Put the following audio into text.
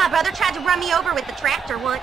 My brother tried to run me over with the tractor once.